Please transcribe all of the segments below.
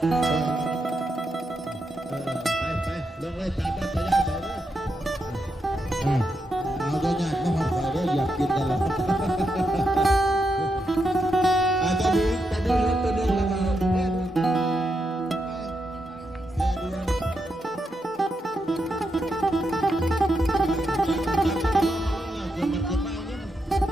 เ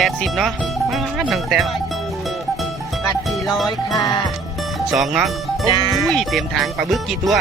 แปดสิบเนาะมาหนังแต้วบัตรสี่ร้อยค่ะสองเนาะจ้าอุ้ยเต็มถังปลาบึกกี่ตัว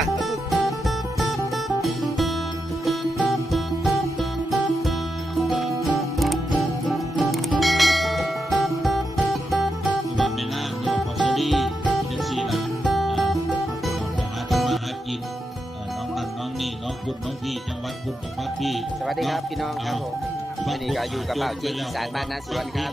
นี้ก็อยู่กับบ่าวเจ๊กอีสานบ้านนาสวนครับ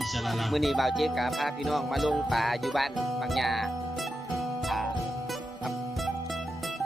มื่อนี้บ่าวเจ๊กกับพาพี่น้องมาลงป่าอยู่บ้านบางยาอ่า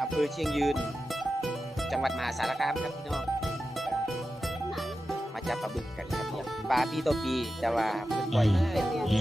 อำเภอเชียงยืน จังหวัดมหาสารคามครับพี่น้องมาจับปลาบึกกันครับปลาพี่ตัวปีแต่ว่าเพิ่นปล่อย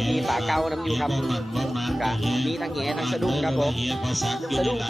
มีปลาเก่าน้ำอยู่ครับบ่มันบ่มันก็มีทั้งแหทั้งสะดุ้งครับผมเฮียภาษาอยู่นี่ล่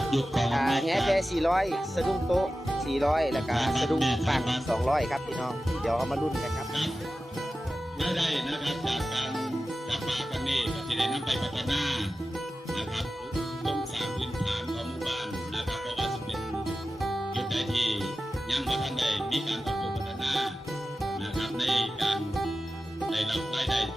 ะอยสะดุ้งโต๊ะ400แล้วก็สะดุ้งปัง200ครับพี่น้องเดี๋ยวเอามาลุ้นกัน ครับไม่ได้นะครับจากการจับปลากันนี่ก็จะได้นำไปพัฒนา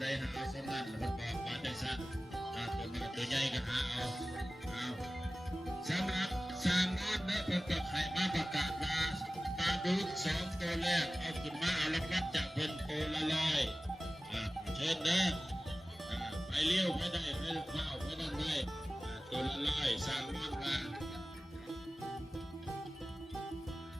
ใดหาสมานนั้นมันบอกว่าจังสันถ้าตัวมันตัวใหญ่ก็หาเอาเอาสำหรับสามนัดนะเป็นก็ให้มาประกาศมาตาดูสองตัวแรกเอาขึ้นมาเอารางวัลจากเพิ่นตัวละร้อยเชิญเด้อไปเลี้ยวไปได้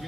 มา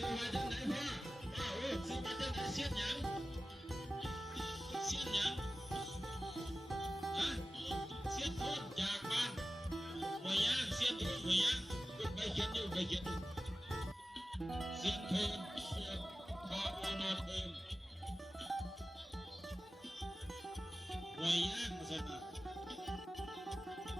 ซื้อมาจังไหนพ่อพ่อโอ้ซื้อมาจังไหนเสียดยัง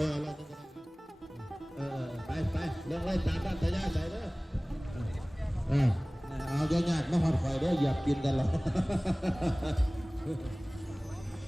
ออเออไปไปเรื่องไรตามบ้านต่ย่าใส่เด้อเออเอายากยากไม่หอดไฟเด้ออยากกินกันหรอก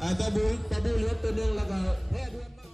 อาจจะบูจะบูเลือตัวนึงแล้วก็แพ้ดวนมา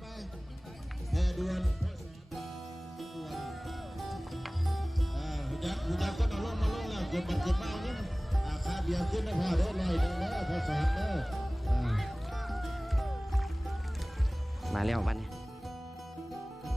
ไปแพ้ดวนยักษ์ยักษ์ก็นอนลงมาลงแล้วเก็บบัตรเก็บดมาเนี่ยอาคาเบียขึ้นนะพ่อเด้อลอยเด้อพ่อสอนเด้อ มาแล้วบ้านนี้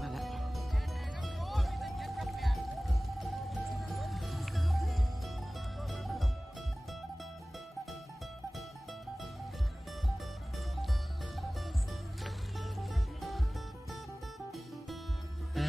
มาแล้ว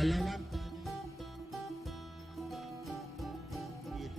แล้วครับ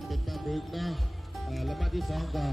เป็นปลาบึกนะแล้วมที่สองก็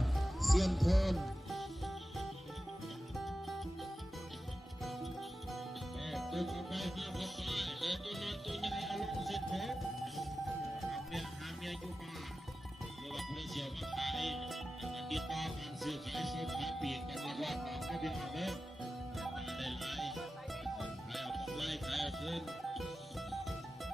เซียนโทน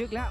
ยึกแล้ว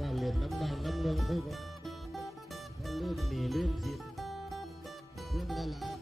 ว่าเหรียญน้ำดำน้ำเงินพวกลื่นหนีลื่นสิทธิ์ลื่นได้หลาย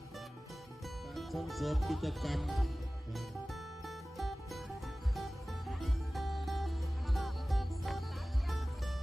การส่งเสริมกิจกรรม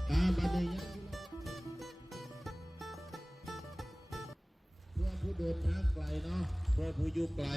ตาบันยัง เดินทางไกลเนาะโดยผู้อยู่ไกล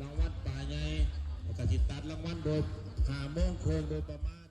รางวัลป่าไงญ่กติตัดรางวัลโดยหาโมงโคงโดยประมาณ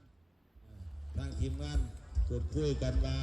ทางทีมงานสุดคุยกันมา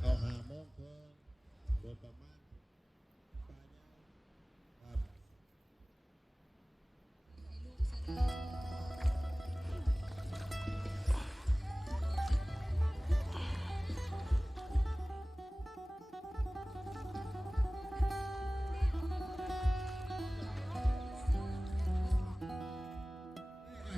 เอาหาโม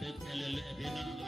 حبيبنا للأبينا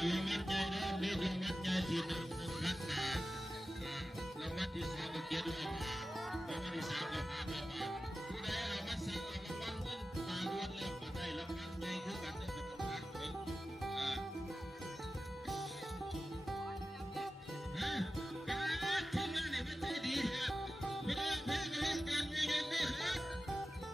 รา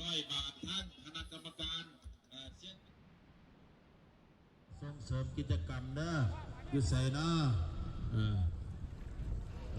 ร้อยบาทท่านคณะกรรมการอ่าเสียส่งเสริมกิจกรรมเด้ออยู่ใส่เนาะ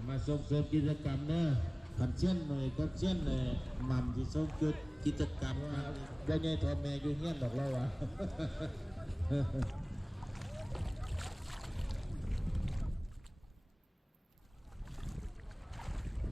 มาส่งเสริมกิจกรรมเด้อ ขันเช่นหน่อยก็เช่นเลยม่ำที่ส่งจุดกิจกรรมมาว่าไงทอมแม่อยู่เงี้ยนดอกเราอะ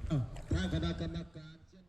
อ้าวทางคณะกรรมการเช่น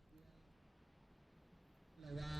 ละว่า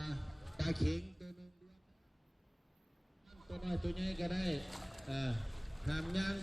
ตาเข็งตัวนึงด้วยตัวน้อยตัวใหญ่ก็ได้เอ่าหามยาง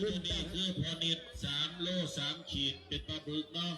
นี่นี่คือพอนิดสามโลสามขีดเป็นปลาบึกเนาะ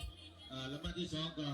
อ่าแล้วมาที่สองก็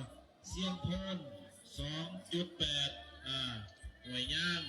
เสียงโพนสองจุดแปดอ่าหน่วยย่าง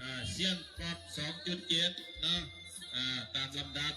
อ่าเสียงกรอบสองจุดเจ็ดเนาะอ่าตามลำดับ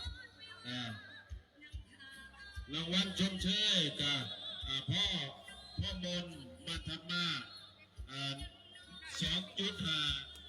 อ่ารางวัลชมเชยกับอ่าพ่อพ่อมนบัตรมาอ่าสองจุดห้า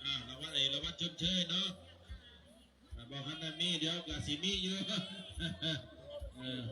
อ่ารางวัลเอกรางวัลชมเชยเนาะบอกฮันนามีเดี๋ยวกาสิมีอยู่เอออ่า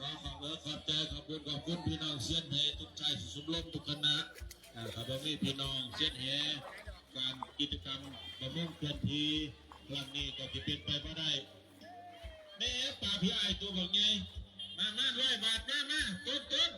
ขอขอบคุณขอบใจขอบคุณขอบคุณพี่น้องเสียนเหทุกชายสุมลมทุกคณะอ่าขอบคุณพี่น้องเสียนเหการกิจกรรมประมุ่งเคลื่อนที่ครั้งนี้ก็จะเป็นไปไม่ได้แม่ป่าพี่ไอายตัวบอกไงมามาด้วยบาทมามาต้นต้น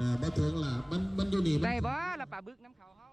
อ่ามาถึงล่ะมันมันอยู่นี่มันได้บ่ละปลาบึกน้ำเขาเฮา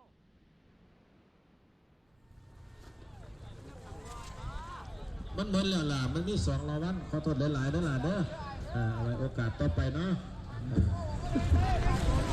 มันเหมือนแล้วล่ะมันมีสองรางวัลขอโทษหลายๆเด้อล่ะเด้ออ่า เอาไว้โอกาสต่อไปเนาะ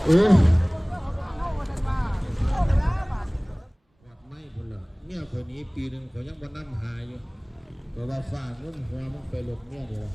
โอ้วัดไม่พุ่นล่ะเมียคนนี้ปีหนึ่งเขายังมานั่งหาอยู่เพราะว่าฝ่างุ้มหัวมันไปหลบเมียเดียว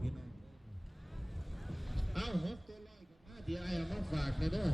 พี่น้องเอาหกตัวลอยกับมาที่ไอ้เอามาฝากเลยเด้อ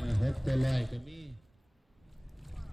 อ่าหกตัวลอยก็มี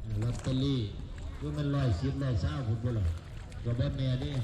อ่าลอตเตอรี่ว่ามันลอยสิบลอยเศร้าคุณบ่ล่ะ ก็บ่แน่นี่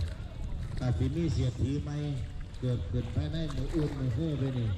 ถ้าสิมีเสียทีไหมเกิดขึ้นภายในมืออื่นมือเฮ้ไปนี่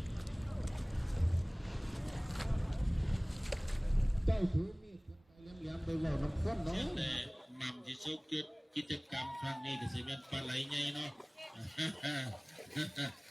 เจ้าถือมีดขึ้นไปเลี่ยมๆไปว่าน้ำข้นเนาะแต่หม่ำที่สุกจุดกิจกรรมครั้งนี้ก็สิเป็นปลาไหลไงเนาะ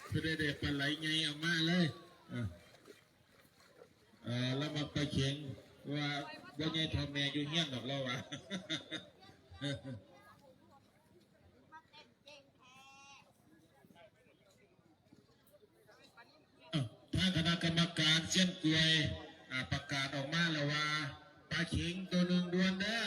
เพื่อได้เด็ปลาไหลไงเอามาเลยเออแล้วมาไปเขียงว่าว่าไงทอแม่อยู่เฮี้ยนดอกเราวะ ทางคณะกรรมการเส้นกลวยอ่าประกาศออกมาแล้วว่าปลาเข็งตัวหนึ่งดวนเด้อ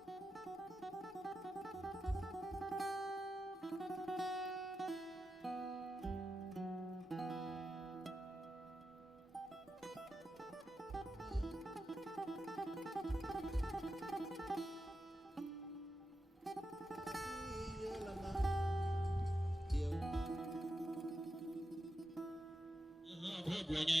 บัวใหญ่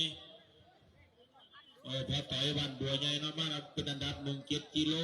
เออพอต่อยบ้านบัวใหญ่นะมาเป็นอันดับหนึ่งเจ็ดกิโล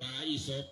ปลาอีสบ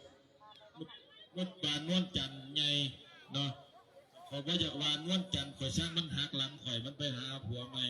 มุดปลานนวลจันใหญ่เนาะขาก็อยากวานนวลจันข่อยสร้างมันหักหลังข่อยมันไปหาผัวใหม่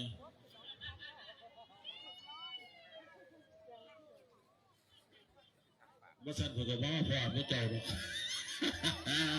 บ่สั่นข่อยก็บ่ว่าพ่อบ่เจ้าดอ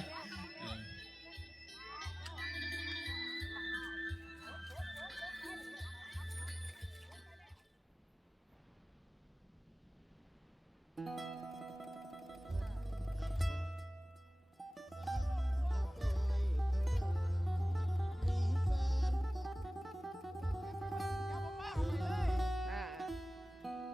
ก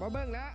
บ่เบิ่งแล้ว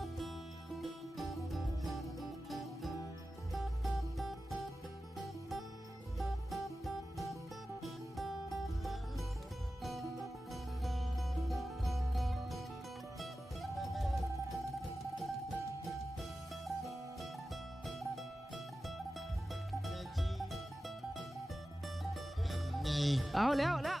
ใหญ่เอาแล้วแล้ว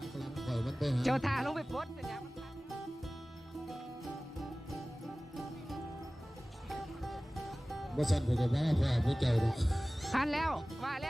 หักหลังข่อยมันไปหาเจ้าทาลงไปปลดเป็นหยังมันทันบ่สั่นข่อยก็บ่ว่าพ่อบ่เจ้าดอกพันแล้วมาแล้วพันแล้ว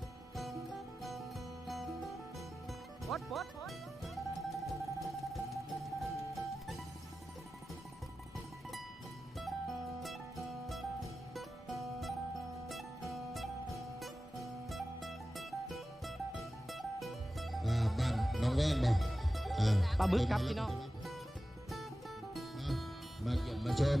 มาเยี่ยมมาชม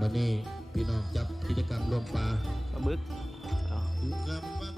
บัดนี้พี่น้องจับกิจกรรมรวมปลาปลาบึกเอาอยู่คำว่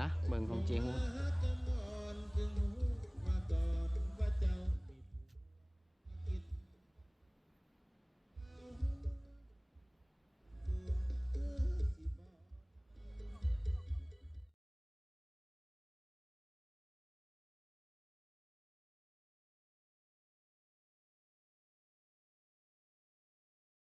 ใหญ่นะ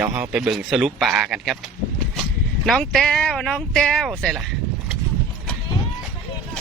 ดี๋ยวเราไปเบิ่งสรุปป่ากันครับ น้องแต้วน้องแต้วใส่ละ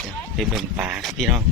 เดี๋ยวไปเบิ่งป่าครับพี่น้อง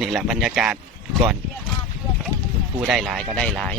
นี่แหละบรรยากาศก่อนผู้ได้หลายก็ได้หลาย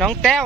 น้องแต้ว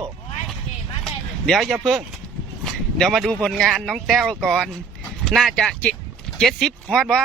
เดี๋ยวอย่าเพิ่ง เดี๋ยวมาดูผลงานน้องแต้วก่อน น่าจะเจ็ดสิบฮอดวะ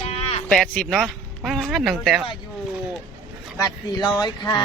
จ้าแปดสิบเนาะมาน้องแต้วอยู่บัตรสี่ร้อยค่ะ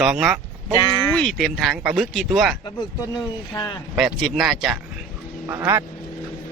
สองเนาะ จ้า อุ้ยเต็มถังปลาบึกกี่ตัวปลาบึกตัวหนึ่งค่ะแปดสิบน่าจะมาด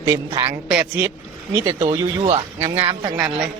เต็มถังแปดสิบมีแต่ตัวยั่วๆงามๆทั้งนั้นเลย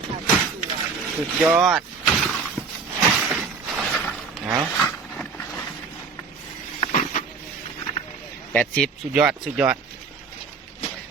สุดยอดเอาแปดสิบสุดยอด สุดยอด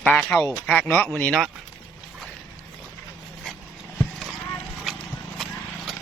ปลาเข้าภาคเนาะวันนี้เนาะ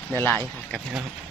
เดี๋ยวไลายครับกับพี่น้อง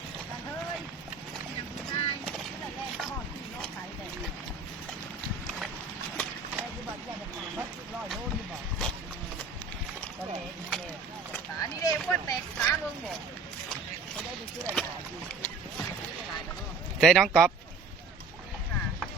ใช่น้องก๊อฟ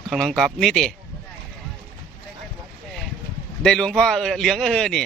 ของน้องก๊อฟนี่ติได้หลวงพ่อเออเหลืองก็เฮอนี่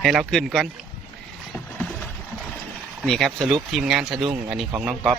ให้เราขึ้นก่อน นี่ครับสรุปทีมงานสะดุ้งอันนี้ของน้องก๊อฟ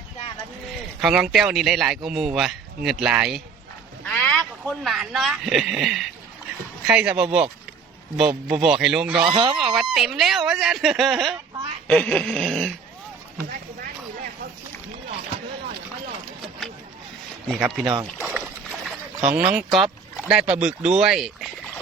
ของน้องแต้วนี่หลายๆก็มูวะเงืดหลายอ้าก็คนหมานเนาะใครจะบบอกบอกบบอกให้ลุงเนาะบอกว่าเต็มแล้วว่าจัน นี่ครับพี่น้อง ของน้องก๊อฟได้ปลาบึกด้วย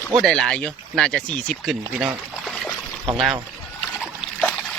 โอ้ได้หลายอยู่น่าจะสี่สิบขึ้นพี่น้องของเรา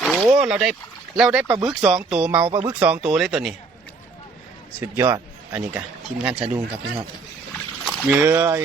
โอ้เราได้เราได้ปลาบึกสองตัวเมาปลาบึกสองตัวเลยตัวนี้ สุดยอดอันนี้กะทีมงานสะดุ้งครับพี่น้องเย้ย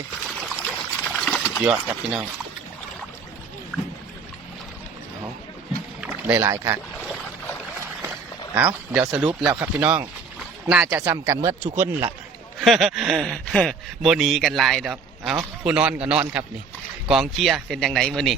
สุดยอดครับพี่น้องเอาได้หลายครับเอาเดี๋ยวสรุปแล้วครับพี่น้อง น่าจะซ้ำกันเมื่อทุกคนล่ะโบหนีกันหลายดอกเอาผู้นอนก็นอนครับนี่ กองเชียร์เป็นยังไงมื่อนี่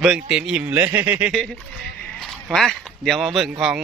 เบิ่งเต็มอิ่มเลยมาเดี๋ยวมาเบิ่งของ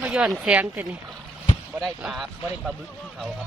มาย้อนแสงแต่นี่บ่ได้ปลาบ่ได้ปลาบึกที่เขาครับ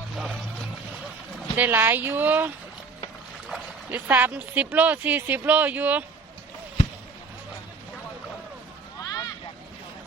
ได้หลายอยู่ได้สามสิบโลสี่สิบโลอยู่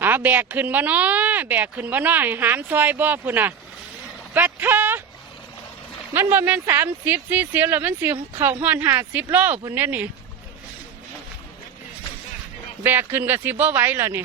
เอาแบกขึ้นบ่น้อยแบกขึ้นบ่น้อยหามซอยบ่พุ่นน่ะปัดเธอมันบ่แม่นสามสิบสี่สิบแล้วมันสิเข้าห้อนห้าสิบโลพุ่นเนี่ยนี่ แบกขึ้นก็สิบ่ไหวแล้วนี่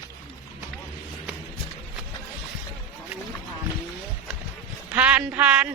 ผ่านผ่าน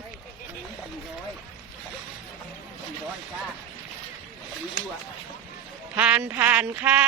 ผ่านผ่านค่ะ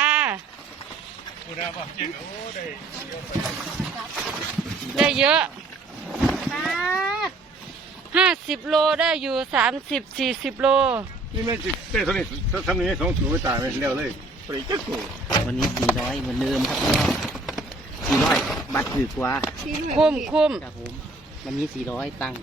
ได้เยอะห้าสิบโลได้อยู่สามสิบสี่สิบโล นี่แม่จิเต้เท่านี้ทำนี้สองสูไม่ตายไปเร็วเลยไปจักกูวันนี้สี่ร้อยเหมือนเดิมครับสี่ร้อยบัตรถือกว่าคุ้มคุ้มครับผมมันมีสี่ร้อยตังค์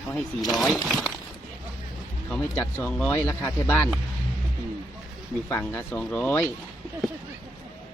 เขาให้สี่ร้อยเขาไม่จัดสองร้อยราคาแค่บ้านอืมอยู่ฝั่งละสองร้อย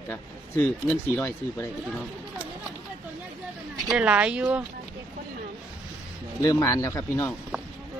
จะซื้อเงินสี่ร้อยซื้อไปได้ครับพี่น้องได้หลายอยู่ เริ่มมานแล้วครับพี่น้อง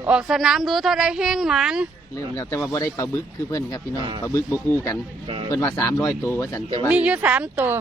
ออกสนามดูเท่าไรแห้งหมันเริ่มแล้วแต่ว่าบ่ได้ปลาบึกคือเพื่อนครับพี่น้องปลาบึกบ่คู่กัน เพื่อนว่าสามร้อยตัวว่าสันแต่ว่ามีอยู่สามตัว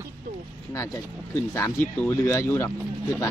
น่าจะขึ้นสามสิบตัวเรืออยู่ดอกขึ้นปะ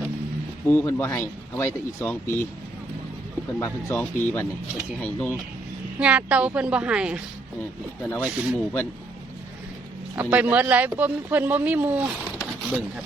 ปูเพิ่นบ่ให้เอาไว้แต่อีกสองปี เพิ่นว่าเพิ่นสองปีบัดนี้เพิ่นสิให้ลงหญ้าเตาเพิ่นบ่ให้เออเพิ่นเอาไว้เป็นหมู่เพิ่น เอาไปเมดเลยบ่มีเพิ่นบ่มีหมูเบิ่งครับ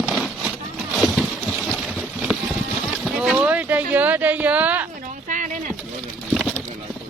โอ้ยได้เยอะได้เยอะ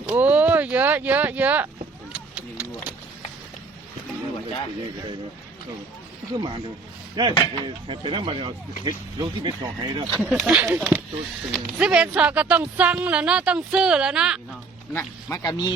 โอ้ยเยอะเยอะเยอะคือหมาดูได้ไปนั่งมาเดี๋ยวเฮ็ดลงที่เม็ดสองให้ด้วยสิบเอ็ดสอก็ต้องสั่งแล้วเนาะต้องซื้อแล้วเนาะพี่น้องนะมันก็มี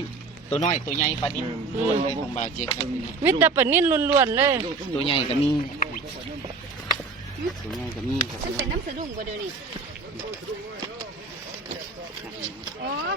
ตัวน้อยตัวใหญ่ปลาดินล้วนเลยของบาเจ็กครับพี่น้องมิตรปลานิ่นล้วนๆเลยตัวใหญ่ก็มีตัวใหญ่ก็มีครับพี่น้องน้ำสะดุ้งกว่าเดี๋ยวนี้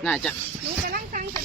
น่าจะ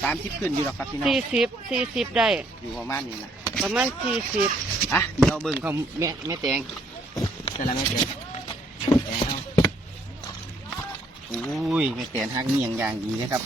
สามสิบขึ้นอยู่หรอกครับพี่น้องสี่สิบสี่สิบได้อยู่ประมาณนี้นะประมาณสี่สิบอะเดี๋ยวเบิ่งเขาแม่แม่แตงแต่ละแม่แตงแตงเอาโอ้ยแม่แตงหักเงียงอย่างดีนะครับ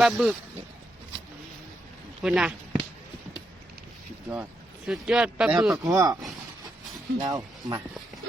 ปลาบึก คุณน่ะสุดยอดสุดยอดปลาแล้วบึปลากคอแล้วมา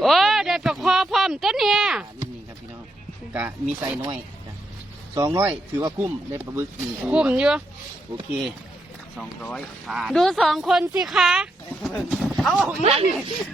โอ้ได้ปลาคอพร้อมตัวเนี่ยปลาลิ้นนี่ครับพี่น้องกะมีไซน้อยสองร้อยถือว่าคุ้มได้ปลาบึกหนึ่งตัวคุ้มอยู่ โอเคสองร้อยผ่านดูสองคนสิคะ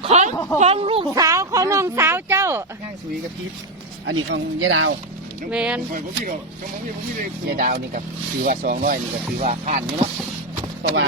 ของของลูกสาวของน้องสาวเจ้า ย่างสุยกับพีชอันนี้ของยายดาวแมนคอยผมพี่เราสมองพี่ผมพี่เลยยายดาวนี่กับถือว่าสองร้อยนี่ก็ถือว่าผ่านอยู่เนาะ เพราะว่า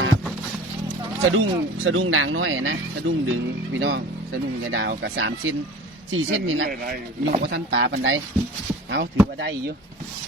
สะดุ้งสะดุ้งนางน้อยนะสะดุ้งดึงพี่น้องสะดุ้งยายดาวกับสามเส้นสี่เส้นนี่นะน้องว่าท่านตาปันไดเอาถือว่าได้อยู่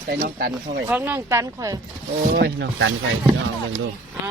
ได้น้องตันเข้าไปของน้องตันข่อยโอ้ยน้องตันข่อยพี่น้องเบิ่งดูเอา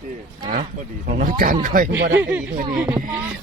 ที่เอาพอดีของน้องตันข่อยบ่ได้อีกมื้อนี้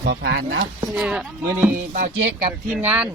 ขอผ่านเนาะนี่ล่ะมื้อนี้บ่าวเจ๊กกับทีมงาน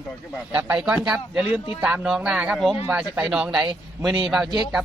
จะไปก่อนครับอย่าลืมติดตามน้องหน้าครับผมว่าสิไปน้องไหนมื้อนี้บ่าวเจ๊กกับ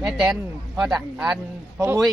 แม่แตนพ่อดะอัน พ่ออุ้ย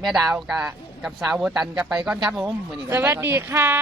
แม่ดาวกับกับสาวโบตันกับไปก่อนครับผมมื้อนี้ก็สไปก่อนวัสดีค่ะ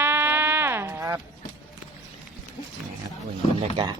ครับนี่ครับบรรยากาศ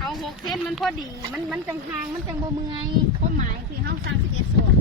เอาหกเส้นมันพอดี มันมันจังหางมันจังบ่เมื่อยความหมายที่เฮาสร้างสิบเอ็ดส่วน